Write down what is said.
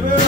baby.